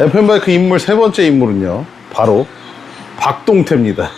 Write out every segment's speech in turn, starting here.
FM바이크 인물 세 번째 인물은요. 바로 박동태입니다.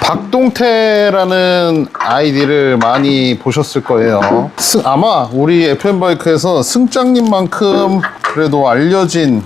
박동태라는 아이디를 많이 보셨을 거예요. 승- 아마 우리 FM바이크에서 승장님만큼 그래도 알려진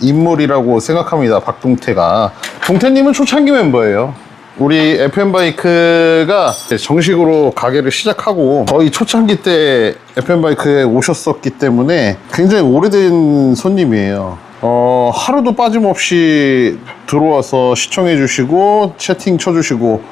인물이라고 생각합니다. 박동태가. 동태님은 초창기 멤버예요. 우리 FM바이크가 정식으로 가게를 시작하고 거의 초창기 때 FM바이크에 오셨었기 때문에 굉장히 오래된 손님이에요. 어, 하루도 빠짐없이 들어와서 시청해 주시고 채팅 쳐 주시고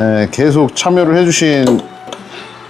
예, 계속 참여를 해 주신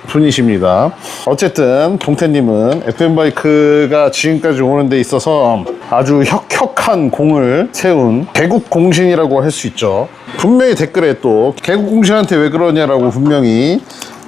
분이십니다. 어쨌든 동태님은 FM바이크가 지금까지 오는 데 있어서 아주 혁혁한 공을 세운 개국 공신이라고 할 수 있죠. 분명히 댓글에 또 개국 공신한테 왜 그러냐라고 분명히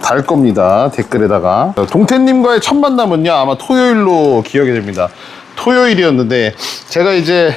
달 겁니다. 댓글에다가 동태님과의 첫 만남은요 아마 토요일로 기억이 됩니다. 토요일이었는데 제가 이제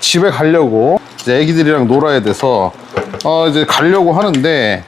집에 가려고 이제 애기들이랑 놀아야 돼서 어 이제 가려고 하는데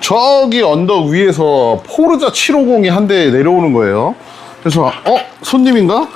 저기 언덕 위에서 포르자 750이 한 대 내려오는 거예요. 그래서 어 손님인가?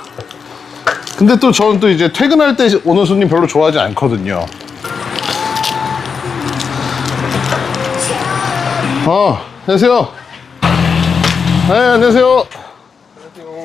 근데 또 저는 또 이제 퇴근할 때 오는 손님 별로 좋아하지 않거든요. 아 안녕하세요. 네 안녕하세요.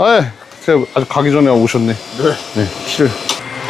아 제가 아직 가기 전에 오셨네. 네. 네 키를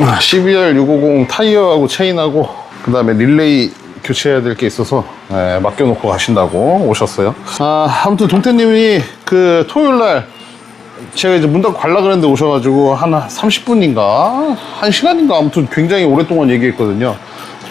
아, CBR 650 타이어하고 체인하고 그 다음에 릴레이 교체해야 될 게 있어서 예, 맡겨놓고 가신다고 오셨어요. 아, 아무튼 동태님이 그 토요일 날 제가 이제 문 닫고 갈라 그랬는데 오셔가지고 한 30분인가? 한 시간인가? 아무튼 굉장히 오랫동안 얘기했거든요.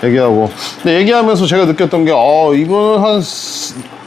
얘기하고. 근데 얘기하면서 제가 느꼈던 게, 어, 이분은 한,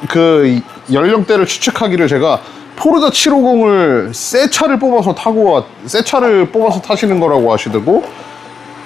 그, 연령대를 추측하기를 제가 포르자 750을 새 차를 뽑아서 타고, 왔- 새 차를 뽑아서 타시는 거라고 하시더고,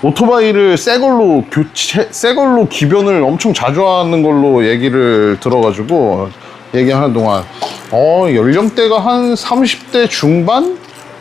오토바이를 새 걸로 교체, 새 걸로 기변을 엄청 자주 하는 걸로 얘기를 들어가지고 얘기하는 동안 어, 연령대가 한 30대 중반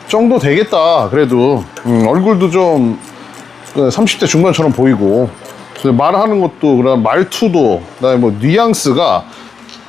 정도 되겠다. 그래도 음, 얼굴도 좀그 30대 중반처럼 보이고 말하는 것도 그런 말투도 그다음에 뭐 뉘앙스가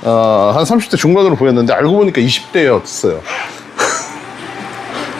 어, 한 30대 중반으로 보였는데 알고 보니까 20대였어요.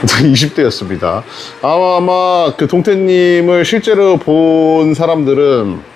20대였습니다. 아마, 아마 그 동태님을 실제로 본 사람들은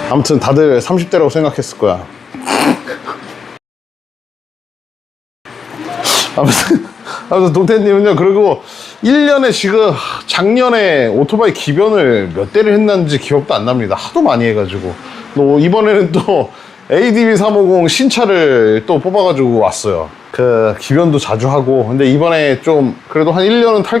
아무튼 다들 30대라고 생각했을 거야. 아무튼, 아무튼 동태님은요, 그리고 1년에 지금 작년에 오토바이 기변을 몇 대를 했는지 기억도 안 납니다. 하도 많이 해가지고. 또 이번에는 또 ADB 350 신차를 또 뽑아가지고 왔어요. 그 기변도 자주 하고. 근데 이번에 좀 그래도 한 1년은 탈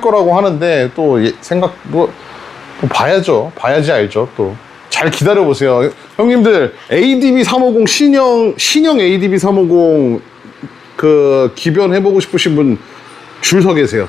거라고 하는데 또 예- 생각, 뭐, 뭐 봐야죠. 봐야지 알죠. 또. 잘 기다려 보세요. 형님들, ADB 350 신형, 신형 ADB 350 그 기변 해보고 싶으신 분 줄 서 계세요.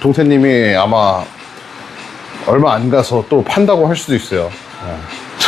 동태님이 아마 얼마 안 가서 또 판다고 할 수도 있어요. 예.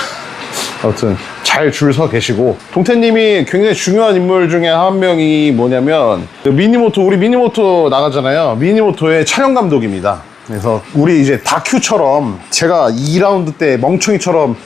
아무튼 잘 줄 서 계시고 동태님이 굉장히 중요한 인물 중에 한 명이 뭐냐면 그 미니모토 우리 미니모토 나가잖아요. 미니모토의 촬영 감독입니다. 그래서 우리 이제 다큐처럼 제가 2라운드 때 멍청이처럼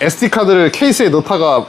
SD 카드를 케이스에 넣다가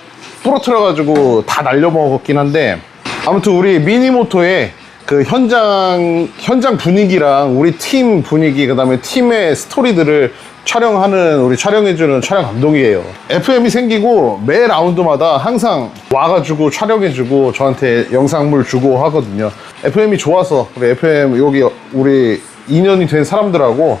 부러뜨려가지고 다 날려먹었긴 한데 아무튼 우리 미니모토의 그 현장 현장 분위기랑 우리 팀 분위기 그다음에 팀의 스토리들을 촬영하는 우리 촬영해주는 촬영 감독이에요. FM이 생기고 매 라운드마다 항상 와가지고 촬영해주고 저한테 영상물 주고 하거든요. FM이 좋아서 우리 FM 여기 우리 인연이 된 사람들하고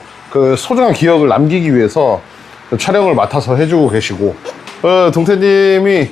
그 소중한 기억을 남기기 위해서 그 촬영을 맡아서 해주고 계시고 어, 동태님이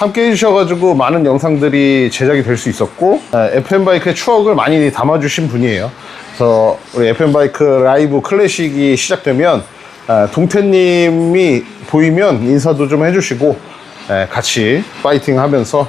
함께 해주셔가지고 많은 영상들이 제작이 될 수 있었고 FM 바이크의 추억을 많이 담아주신 분이에요. 그래서 우리 FM 바이크 라이브 클래식이 시작되면 에, 동태님이 보이면 인사도 좀 해주시고 에, 같이 파이팅 하면서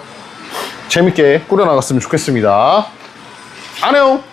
재밌게 꾸려나갔으면 좋겠습니다. 안녕!